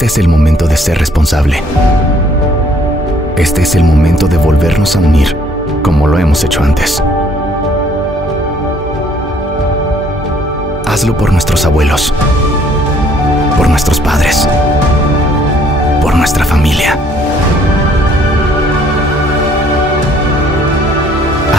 Este es el momento de ser responsable. Este es el momento de volvernos a unir como lo hemos hecho antes. Hazlo por nuestros abuelos, por nuestros padres, por nuestra familia.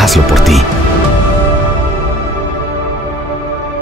Hazlo por ti.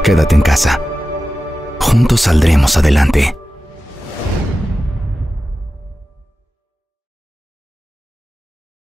Quédate en casa. Juntos saldremos adelante.